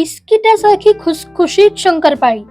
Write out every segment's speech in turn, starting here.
बिस्किटासारखी खुसखुशीत शंकरपाळी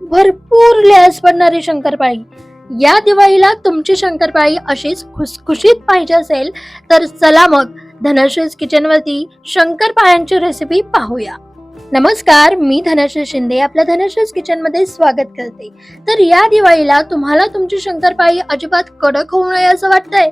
भरपूर लेस पडणारी शंकरपाळी. या दिवाळीला तुमची शंकरपाळी अशीच खुसखुशीत पाहिजे असेल तर चला मग धनश्रीज किचनवरती शंकरपाळ्यांची रेसिपी पाहूया. नमस्कार मी धनश्री शिंदे आपल्या धनश्रीज किचनमध्ये स्वागत करते. तर या दिवाळीला तुम्हाला तुमची शंकरपाळी अजिबात कडक होऊ नये असं वाटतंय?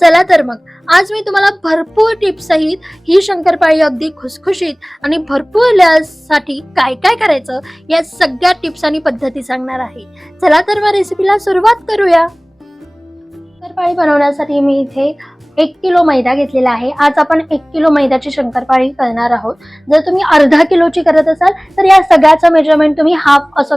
चला तर मग. आज मी तुम्हाला भरपूर टिप्स सहित ही शंकरपाळी अगदी खुसखुशीत आणि भरपूरसाठी काय काय करायचं या सगळ्या टिप्स आणि पद्धती सांगणार आहे. चला तर मग रेसिपीला सुरुवात करूया. शंकरपाळी बनवण्यासाठी मी इथे एक किलो मैदा घेतलेला आहे. आज आपण एक किलो मैद्याची शंकरपाळी करणार आहोत. जर तुम्ही अर्धा किलोची करत असाल तर या सगळ्याचं मेजरमेंट तुम्ही हाफ असं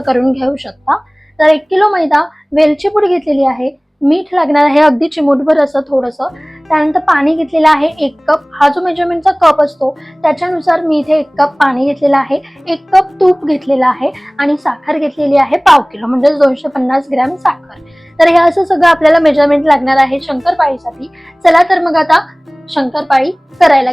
करून घेऊ शकता. तर एक किलो मैदा वेलची पूड घेतलेली आहे. मीठ लागणार आहे अगदी चिमूटभर असं थोडंसं. त्यानंतर पाणी घेतलेलं आहे एक कप. हा जो मेजरमेंटचा कप असतो त्याच्यानुसार मी इथे एक कप पाणी घेतलेलं आहे. एक कप तूप घेतलेलं आहे आणि साखर घेतलेली आहे पाव किलो म्हणजे दोनशे पन्नास ग्रॅम साखर. तर हे असं सगळं आपल्याला मेजरमेंट लागणार आहे शंकरपाळीसाठी. चला तर मग आता शंकरपाळी करायला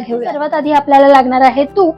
घेऊया. सर्वात आधी आपल्याला लागणार आहे तूप.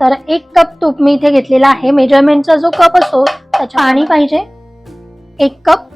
तर एक कप तूप मी इथे घेतलेला आहे. मेजरमेंटचा जो कप असतो त्याच्या पाणी पाहिजे. एक कप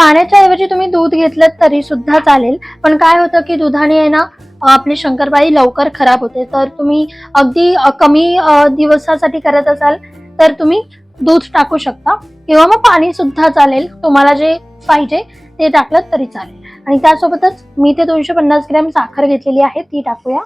पाण्याच्या ऐवजी तुम्ही दूध घेतलं तरी सुद्धा चालेल. पण काय होतं की दुधाने आहे ना आपली शंकरपाळी लवकर खराब होते. तर तुम्ही अगदी कमी दिवसासाठी करत असाल तर तुम्ही दूध टाकू शकता. किंवा मग पाणी सुद्धा चालेल. तुम्हाला जे पाहिजे ते टाकलं तरी चालेल. आणि त्यासोबतच मी ते दोनशे पन्नास ग्रॅम साखर घेतलेली आहे ती टाकूया.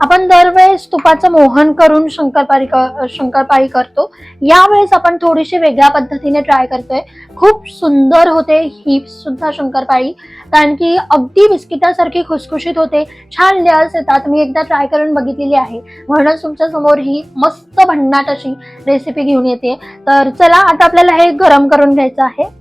आपण दरवेळेस तुपाचं मोहन करून शंकरपाळी क- शंकरपाळी करतो. यावेळेस आपण थोडीशी वेगळ्या पद्धतीने ट्राय करतोय. खूप सुंदर होते ही सुद्धा शंकरपाळी. कारण की अगदी बिस्किटासारखी खुसखुशीत होते. छान लेअर्स येतात. मी एकदा ट्राय करून बघितलेली आहे. म्हणूनच तुमच्यासमोर ही मस्त भन्नाट अशी रेसिपी घेऊन येते. तर चला आता आपल्याला हे गरम करून घ्यायचं आहे.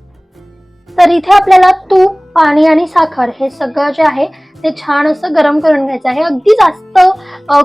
तर इथे आपल्याला तूप पाणी आणि साखर हे सगळं जे आहे ते छान असं गरम करून घ्यायचं आहे. अगदी जास्त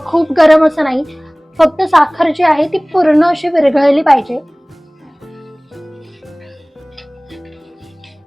खूप गरम असं नाही. फक्त साखर जी आहे ती पूर्ण अशी विरघळली पाहिजे.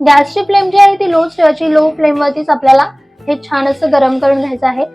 गॅसची फ्लेम जी आहे ती लोच ठेवायची लो फ्लेम वरतीच आपल्याला हे छान असं गरम करून घ्यायचं आहे.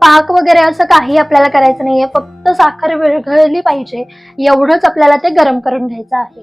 पाक वगैरे असं काही आपल्याला करायचं नाहीये. फक्त साखर विरघळली पाहिजे. एवढंच आपल्याला ते गरम करून घ्यायचं आहे.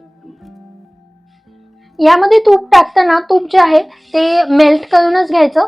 यामध्ये तूप टाकताना तूप जे आहे ते मेल्ट करूनच घ्यायचं.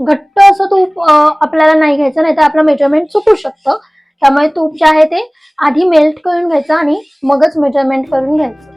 घट्ट असं तूप आपल्याला नाही घ्यायचं नाही तर आपलं मेजरमेंट चुकू शकतं. त्यामुळे तूप जे आहे ते आधी मेल्ट करून घ्यायचं आणि मगच मेजरमेंट करून घ्यायचं.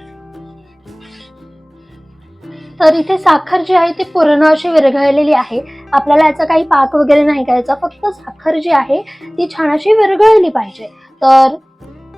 तर इथे साखर जी आहे ती पूर्ण अशी विरघळलेली आहे. आपल्याला याचा काही पाक वगैरे नाही करायचा फक्त साखर जी आहे ती छान अशी विरघळली पाहिजे. तर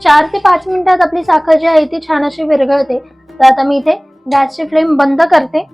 चार ते पाच मिनिटात आपली साखर जी आहे ती छान अशी विरघळते. तर आता मी इथे गॅसची फ्लेम बंद करते.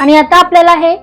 आणि आता आपल्याला हे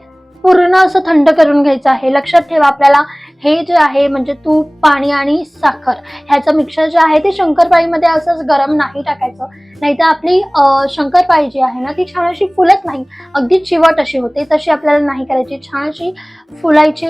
पूर्ण असं थंड करून घ्यायचं आहे. लक्षात ठेवा आपल्याला हे जे आहे म्हणजे तूप पाणी आणि साखर ह्याचं मिक्सर जे आहे ते शंकरपाळीमध्ये असंच गरम नाही टाकायचं. नाहीतर आपली शंकरपाळी जी आहे ना ती छान अशी फुलत नाही. अगदी चिवट अशी होते तशी आपल्याला नाही करायची. छान अशी फुलायची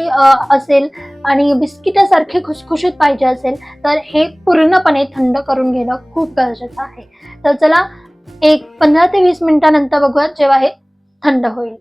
असेल आणि बिस्किटासारखी खुसखुशीत पाहिजे असेल तर हे पूर्णपणे थंड करून घेणं खूप गरजेचं आहे. तर चला एक पंधरा ते वीस मिनिटानंतर बघूयात जेव्हा हे थंड होईल.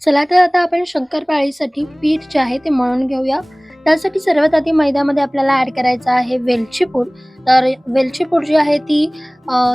चला तर आता आपण शंकरपाळीसाठी पीठ जे आहे ते मळून घेऊया. त्यासाठी सर्वात आधी मैद्यामध्ये आपल्याला ऍड करायचं आहे वेलची पूड. तर वेलची पूड जी आहे ती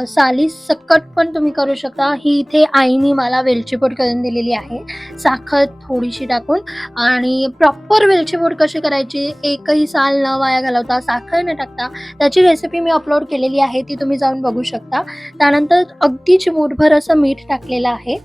साली सकट पण तुम्ही करू शकता. ही इथे आईने मला वेलची पूड करून दिलेली आहे. साखर थोडीशी टाकून. आणि प्रॉपर वेलची पूड कशी करायची? एकही साल न वाया घालवता साखर न टाकता त्याची रेसिपी मी अपलोड केलेली आहे ती तुम्ही जाऊन बघू शकता. त्यानंतर अगदी चिमूटभर असं मीठ टाकलेलं आहे.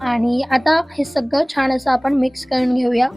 आणि आता हे सगळं छान असं आपण मिक्स करून घेऊया.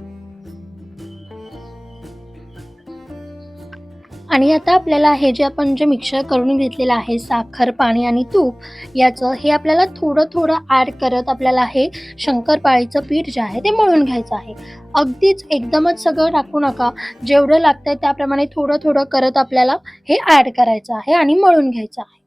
आणि आता आपल्याला हे जे आपण जे मिक्सर करून घेतलेलं आहे साखर पाणी आणि तूप याचं हे आपल्याला थोडं थोडं ॲड करत आपल्याला हे शंकरपाळीचं पीठ जे आहे ते मळून घ्यायचं आहे. अगदीच एकदमच सगळं टाकू नका. जेवढं लागतंय त्याप्रमाणे थोडं थोडं करत आपल्याला हे ॲड करायचं आहे आणि मळून घ्यायचं आहे.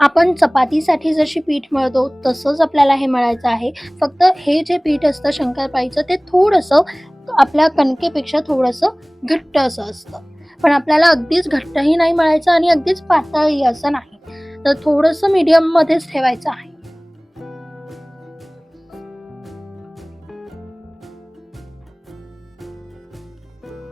आपण चपातीसाठी जशी पीठ मळतो तसंच आपल्याला हे मळायचं आहे. फक्त हे जे पीठ असतं शंकरपाळीचं ते थोडंसं आपल्या कणकेपेक्षा थोडंसं घट्ट असं असतं. पण आपल्याला अगदीच घट्टही नाही मळायचं आणि अगदीच पातळही असं नाही. तर थोडंसं मीडियम मध्येच ठेवायचं आहे.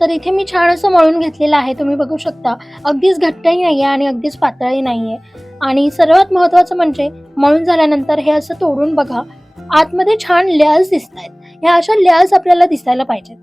तर इथे मी छान असं मळून घेतलेलं आहे. तुम्ही बघू शकता. अगदीच घट्टही नाही आहे आणि अगदीच पातळही नाही आहे आणि सर्वात महत्त्वाचं म्हणजे मळून झाल्यानंतर हे असं तोडून बघा. आतमध्ये छान लेयर्स दिसत आहेत ह्या अशा लेयर्स आपल्याला दिसायला पाहिजेत.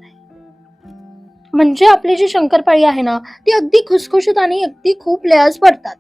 म्हणजे आपली जी शंकरपाळी आहे ना ती अगदी खुसखुशीत आणि अगदी खूप लेयर्स पडतात.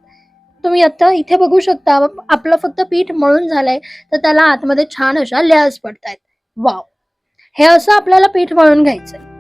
तुम्ही आता इथे बघू शकता आपलं फक्त पीठ मळून झालंय तर त्याला आतमध्ये छान अशा लेयर्स पडतायत. वाव. हे असं आपल्याला पीठ मळून घ्यायचंय.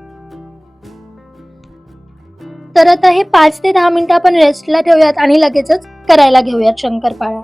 तर आता हे पाच ते दहा मिनिटं आपण रेस्टला ठेवूयात आणि लगेचच करायला घेऊयात शंकरपाळा.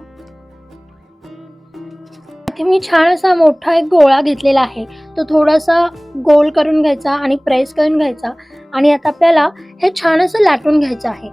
इथे मी छान असा मोठा एक गोळा घेतलेला आहे. तो थोडासा गोल करून घ्यायचा आणि प्रेस करून घ्यायचा आणि आता आपल्याला हे छान असं लाटून घ्यायचं आहे.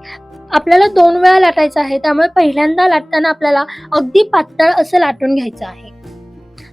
आपल्याला दोन वेळा लाटायचं आहे त्यामुळे पहिल्यांदा लाटताना आपल्याला अगदी पातळ असं लाटून घ्यायचं आहे.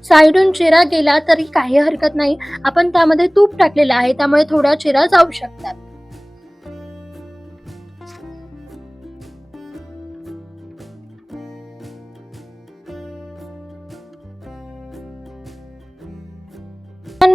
साईडून चिरा गेला तरी काही हरकत नाही. आपण त्यामध्ये तूप टाकलेलं आहे त्यामुळे थोडा चिरा जाऊ शकतात.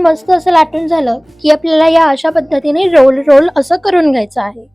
मस्त असं लाटून झालं की आपल्याला या अशा पद्धतीने रोल रोल असं करून घ्यायचं आहे.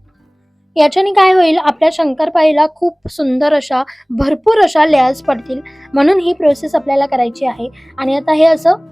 याच्याने काय होईल आपल्या शंकरपाळीला खूप सुंदर अशा भरपूर अशा लेअर्स पडतील. म्हणून ही प्रोसेस आपल्याला करायची आहे. आणि आता हे असं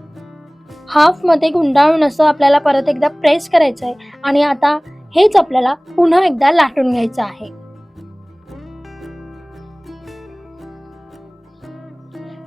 हाफमध्ये गुंडाळून असं आपल्याला परत एकदा प्रेस करायचं आहे आणि आता हेच आपल्याला पुन्हा एकदा लाटून घ्यायचं आहे.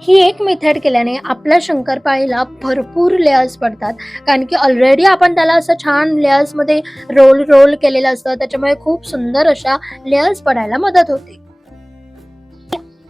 ही एक मेथड केल्याने आपल्या शंकरपाळीला भरपूर लेअर्स पडतात. कारण की ऑलरेडी आपण त्याला असं छान लेअर्समध्ये रोल रोल केलेलं असतं. त्याच्यामुळे खूप सुंदर अशा लेअर्स पडायला मदत होते.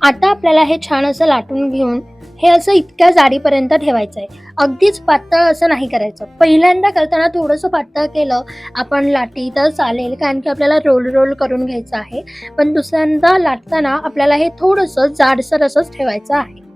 आता आपल्याला हे छान असं लाटून घेऊन हे असं इतक्या जाडीपर्यंत ठेवायचं आहे अगदीच पातळ असं नाही करायचं. पहिल्यांदा करताना थोडंसं पातळ केलं आपण लाटी तर चालेल कारण की आपल्याला रोल रोल करून घ्यायचं आहे. पण दुसऱ्यांदा लाटताना आपल्याला हे थोडंसं जाडसर असंच ठेवायचं आहे.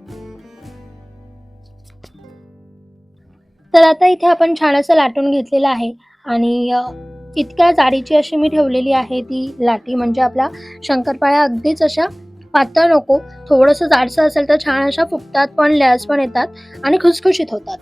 तर आता इथे आपण छान असं लाटून घेतलेलं आहे. आणि इतक्या जाडीची अशी मी ठेवलेली आहे ती लाटी. म्हणजे आपला शंकरपाळ्या अगदीच अशा पातळ नको. थोडंसं जाडसं असेल तर छान अशा फुगतात पण लेयर्स पण येतात आणि खुसखुशीत होतात.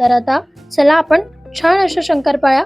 तर आता चला आपण छान अशा शंकरपाळ्या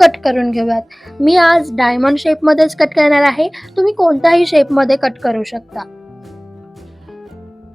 कट करून घेऊयात. मी आज डायमंड शेपमध्येच कट करणार आहे. तुम्ही कोणत्याही शेपमध्ये कट करू शकता.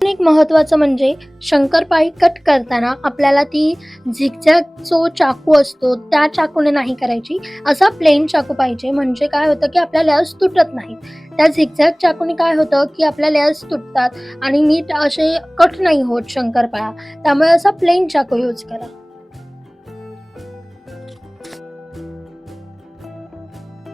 एक महत्वाचं म्हणजे शंकरपाळी कट करताना आपल्याला ती झिगझॅग जो चाकू असतो त्या चाकूने नाही करायची. असा प्लेन चाकू पाहिजे. म्हणजे काय होतं की आपल्या लेअर्स तुटत नाहीत. त्या झिगझॅग चाकूने काय होतं की आपल्या लेअर्स तुटतात आणि नीट असे कट नाही होत शंकरपाळ्या त्यामुळे असा प्लेन चाकू यूज करा.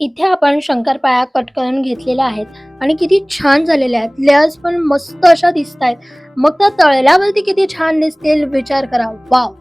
इथे आपण शंकरपाळ्या कट करून घेतलेल्या आहेत आणि किती छान झालेल्या आहेत. लेअर्स पण मस्त अशा दिसत आहेत. मग त्या तळल्यावरती किती छान दिसतील विचार करा. वाव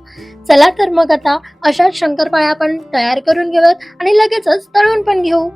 चला तर मग आता अशाच शंकरपाळ्या आपण तयार करून घेऊयात आणि लगेचच तळून पण घेऊ.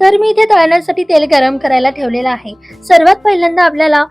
तर मी इथे तळण्यासाठी तेल गरम करायला ठेवलेलं आहे. सर्वात पहिल्यांदा आपल्याला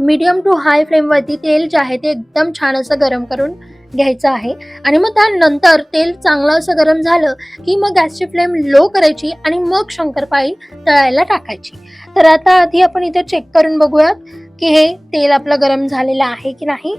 मीडियम टू हाय फ्लेमवरती तेल जे आहे ते एकदम छान असं गरम करून घ्यायचं आहे. आणि मग त्यानंतर तेल चांगलं असं गरम झालं की मग गॅसची फ्लेम लो करायची आणि मग शंकरपाळी तळायला टाकायची. तर आता आधी आपण इथे चेक करून बघूयात की हे तेल आपलं गरम झालेलं आहे की नाही.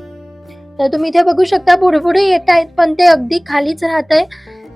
तर तुम्ही इथे बघू शकता पुढे पुढे येत आहेत पण ते अगदी खालीच राहत आहे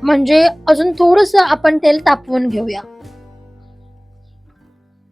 म्हणजे अजून थोडस आपण तेल तापवून घेऊया.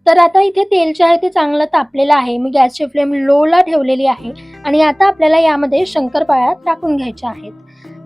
तर आता इथे तेल जे आहे ते चांगलं तापलेलं आहे. मी गॅसची फ्लेम लोला ठेवलेली आहे आणि आता आपल्याला यामध्ये शंकरपाळ्या टाकून घ्यायच्या आहेत.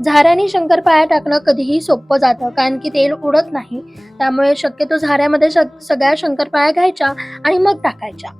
झाऱ्याने शंकरपाळ्या टाकणं कधीही सोपं जातं कारण की तेल उडत नाही. त्यामुळे शक्यतो झाऱ्यामध्ये सगळ्या शंकरपाळ्या घ्यायच्या आणि मग टाकायच्या.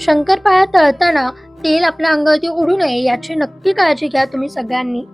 शंकरपाळ्या तळताना तेल आपल्या अंगावरती उडू नये याची नक्की काळजी घ्या तुम्ही सगळ्यांनी.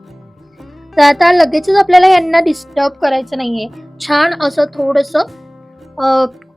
तर आता लगेचच आपल्याला यांना डिस्टर्ब करायचं नाहीये. छान असं थोडस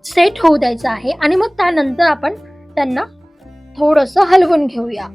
सेट होऊ द्यायचं आहे आणि मग त्यानंतर आपण त्यांना थोडस हलवून घेऊया.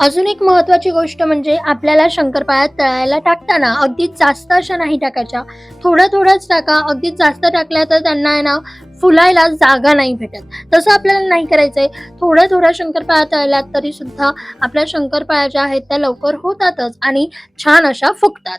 अजून एक महत्वाची गोष्ट म्हणजे आपल्याला शंकरपाळ्यात तळायला टाकताना अगदी जास्त अशा नाही टाकायच्या. थोड्या थोड्याच टाका अगदीच जास्त टाकल्या तर त्यांना आहे ना फुलायला जागा नाही भेटत. तसं आपल्याला नाही करायचंय. थोड्या थोड्या शंकरपाळ्या तळल्यात तरी सुद्धा आपल्या शंकरपाळ्या ज्या आहेत त्या लवकर होतातच आणि छान अशा फुगतात.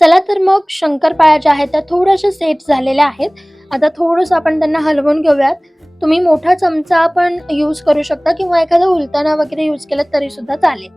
चला तर मग शंकरपाळ्या ज्या आहेत त्या थोड्याशा सेट झालेल्या आहेत. आता थोडंसं आपण त्यांना हलवून घेऊयात. तुम्ही मोठा चमचा पण यूज करू शकता किंवा एखादा उलताना वगैरे यूज केला तरी सुद्धा चालेल.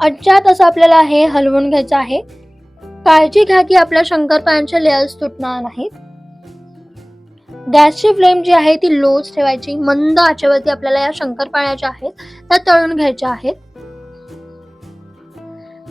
अज्जात असं आपल्याला हे हलवून घ्यायचं आहे. काळजी घ्या की आपल्या शंकरपाळ्यांच्या लेअर्स तुटणार नाहीत. गॅसची फ्लेम जी आहे ती लोच ठेवायची. मंद आचेवरती आपल्याला या शंकरपाळ्या ज्या आहेत त्या तळून घ्यायच्या आहेत.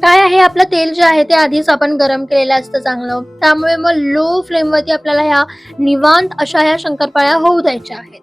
काय आहे? आपलं तेल जे आहे ते आधीच आपण गरम केलेलं असतं चांगलं. त्यामुळे मग लो फ्लेम वरती आपल्याला ह्या निवांत अशा ह्या शंकरपाळ्या होऊ द्यायच्या आहेत.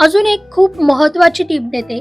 अजून एक खूप महत्वाची टीप देते.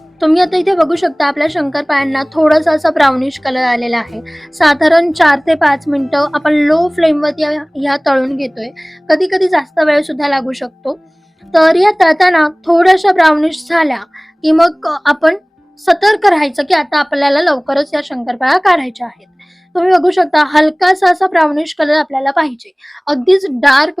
तुम्ही आता इथे बघू शकता आपल्या शंकरपाळ्यांना थोडासा असा ब्राउनिश कलर आलेला आहे. साधारण चार ते पाच मिनटं आपण लो फ्लेमवरती ह्या तळून घेतोय. कधी कधी जास्त वेळ सुद्धा लागू शकतो. तर या तळताना थोड्याशा ब्राउनिश झाल्या की मग आपण सतर्क राहायचं की आता आपल्याला लवकरच या शंकरपाळ्या काढायच्या आहेत. तुम्ही बघू शकता हलकासा असा ब्राउनिश कलर आपल्याला पाहिजे. अगदीच डार्क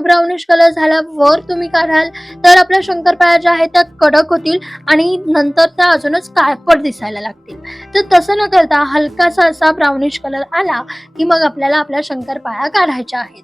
ब्राउनिश कलर झाल्यावर तुम्ही काढाल तर आपल्या शंकरपाळ्या ज्या आहेत त्या कडक होतील आणि नंतर त्या अजूनच काळपट दिसायला लागतील. तर तसं न करता हलकासा असा ब्राउनिश कलर आला की मग आपल्याला आपल्या शंकरपाळ्या काढायच्या आहेत.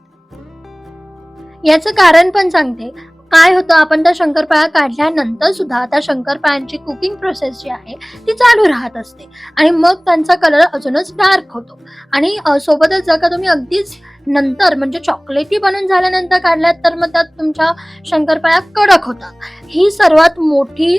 याचं कारण पण सांगते काय होतं? आपण त्या शंकरपाळ्या काढल्यानंतर सुद्धा त्या शंकरपाळ्यांची कुकिंग प्रोसेस जी आहे ती चालू राहत असते. आणि मग त्यांचा कलर अजूनच डार्क होतो. आणि सोबतच जर का तुम्ही अगदीच नंतर म्हणजे चॉकलेटी बनून झाल्यानंतर काढल्यात तर मग त्यात तुमच्या शंकरपाळ्या कडक होतात. ही सर्वात मोठी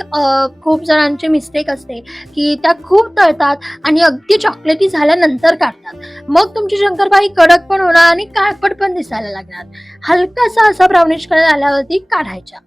खूप जणांची मिस्टेक असते की त्या खूप तळतात आणि अगदी चॉकलेटी झाल्यानंतर काढतात. मग तुमची शंकरपाळी कडक पण होणार आणि काळपट पण दिसायला लागणार. हलकासा असा ब्राउनिश कलर आल्यावरती काढायच्या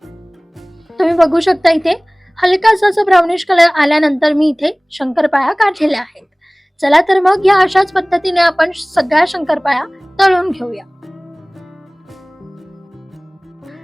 तुम्ही बघू शकता इथे हलकासा असा ब्राउनिश कलर आल्यानंतर मी इथे शंकरपाळ्या काढलेल्या आहेत. चला तर मग या अशाच पद्धतीने आपण सगळ्या शंकरपाळ्या तळून घेऊया.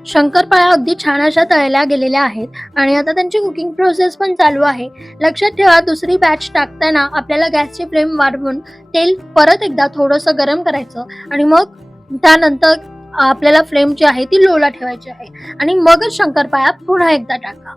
शंकरपाळ्या अगदी छान अशा तळल्या गेलेल्या आहेत आणि आता त्यांची कुकिंग प्रोसेस पण चालू आहे. लक्षात ठेवा दुसरी बॅच टाकताना आपल्याला गॅसची फ्लेम वाढवून तेल परत एकदा थोडंसं गरम करायचं आणि मग त्यानंतर आपल्याला फ्लेम जी आहे ती लोला ठेवायची आहे आणि मगच शंकरपाळ्या पुन्हा एकदा टाका.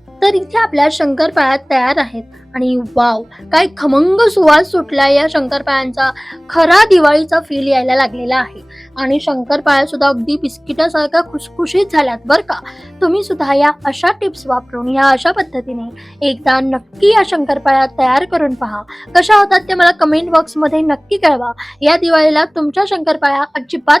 तर इथे आपल्या शंकरपाळ्या तयार आहेत. आणि वाव काय खमंग सुवास सुटला या शंकरपाळ्यांचा खरा दिवाळीचा फील यायला लागलेला आहे. आणि शंकरपाळ्या सुद्धा अगदी बिस्किटासारख्या खुशखुशीत झाल्यात बरं का. तुम्ही सुद्धा या अशा टिप्स वापरून या अशा पद्धतीने एकदा नक्की या शंकरपाळ्या तयार करून पहा. कशा होतात ते मला कमेंट बॉक्समध्ये नक्की कळवा. या दिवाळीला तुमच्या शंकरपाळ्या अजिबात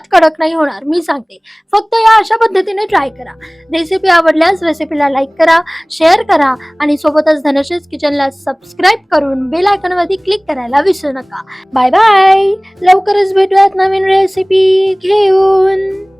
कडक नाही होणार मी सांगते. फक्त या अशा पद्धतीने ट्राय करा. रेसिपी आवडल्यास रेसिपीला लाईक करा शेअर करा आणि सोबतच धनश्रीज किचनला सबस्क्राईब करून बेल आयकॉनवरती क्लिक करायला विसरू नका. बाय बाय लवकरच भेटूयात नवीन रेसिपी घेऊन.